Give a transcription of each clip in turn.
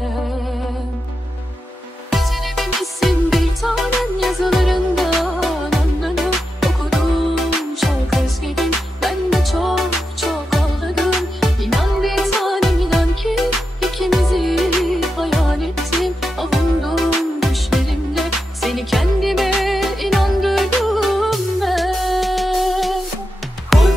ve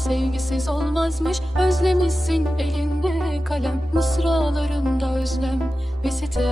sevgisiz olmazmış. Özlemişsin elinde kalem Mısralarında özlem ve sitem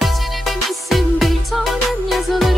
Becerememişsin bir tanem yazılır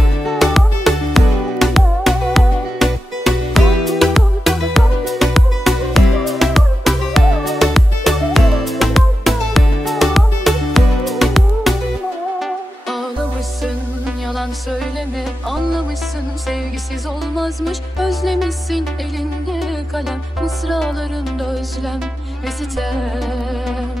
özlem ve sitem.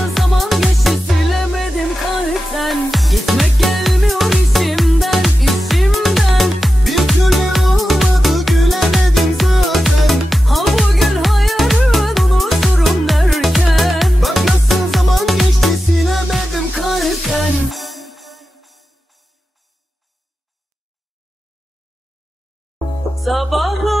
Sabahlar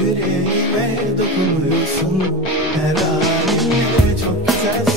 Yüreğime dokunuyorsun Her halinle çok güzelsin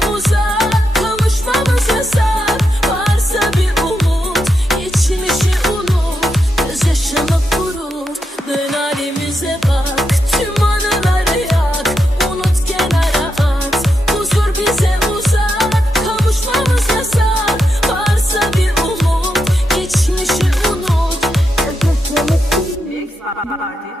party.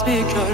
speaker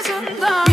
ağzından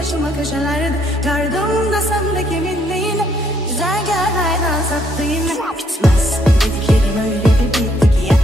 başıma köşelerde Yardım da sen de kimin neyine? Güzel gel hayran sattı yine. Bitmez dediklerim öyle bir bitti ki ya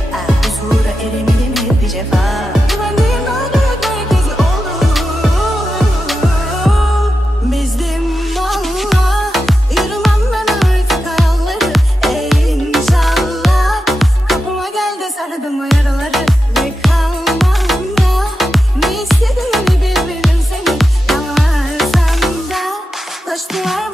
Huzura eremedim hep bir cefa.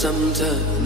sometimes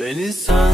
Beni sen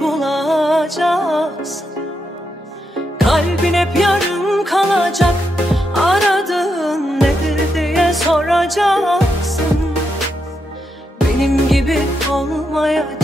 bulacağız Kalbin hep yarım kalacak. Aradığın nedir diye soracaksın. Benim gibi olmayacak.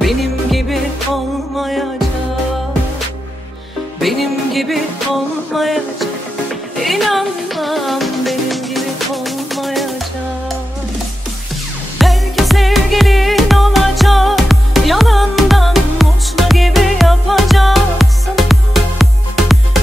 Benim gibi olmayacak. Benim gibi olmayacak. İnanmam benim gibi olmayacak.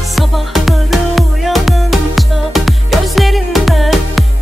Sabahları uyanınca gözlerinde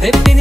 hep bir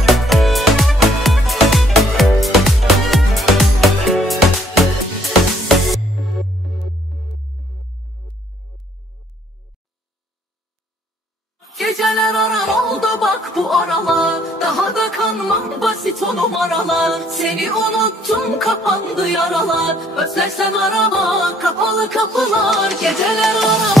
unuttum kapandı yaralar. Özlersen arama kapalı kapılar. Geceler aram